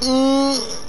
Mm.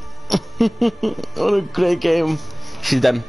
what a great game. She's done.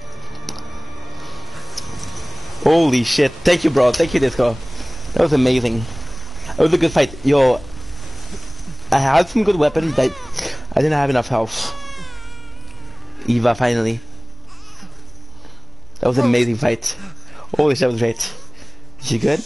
Holy shit. Thank you, bro. Thank you, Disco. That was amazing. It was a good fight. Yo, I had some good weapons, but I didn't have enough health. Eva, finally. That was an amazing fight. Holy shit, that was great. Is she good?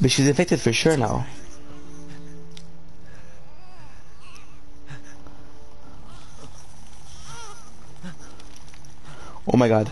But she's infected for sure now. Oh my god.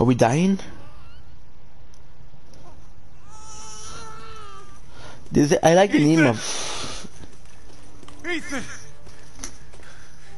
Are we dying? This I like the name of Ethan!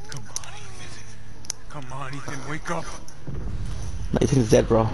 Come on, Ethan. Come on, Ethan, wake up. It's dead bro.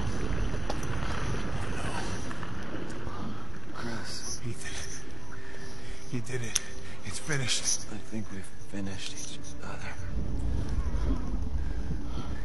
Chris, Ethan. You did it. It's finished. I think we've finished each other.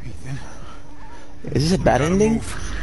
Ethan. Is this a bad ending? move.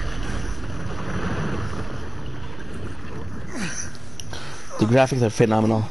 The graphics are phenomenal.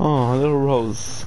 Oh, little Rose.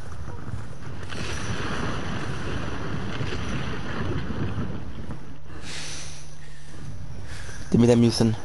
Give me that mucin.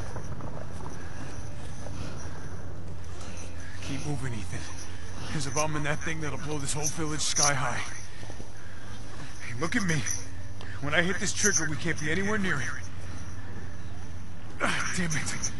Keep moving, Ethan. There's a bomb in that thing that'll blow this whole village sky high. Hey, look at me. When I hit this trigger, we can't be anywhere near it. Ah, damn it.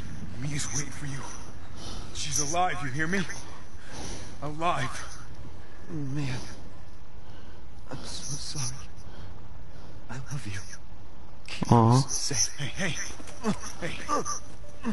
Mia's waiting for you. She's alive, you hear me? Alive. Oh, man, I'm so sorry. I love you. Aw. Say, hey, hey. Hey, uh, uh,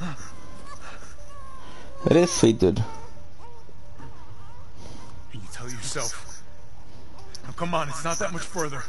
uh, That is sweet, dude. and you tell yourself. Now come on, it's not that much further.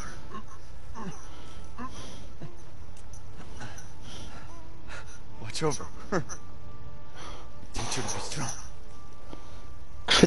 Watch over her. Teach her to be strong.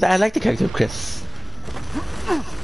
I like the character of Chris.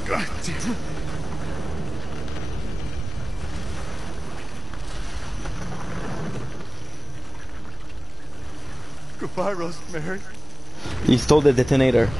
God damn Goodbye, Rosemary. He stole the detonator.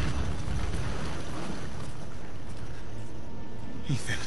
Ethan.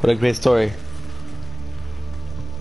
What a great story.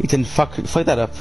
Ethan, fuck, fuck that up.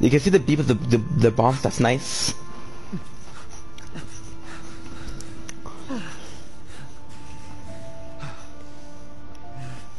You can see the beep of the, the, the bomb, that's nice.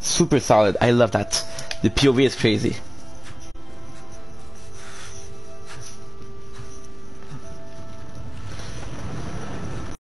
Super solid, I love that. The POV is crazy.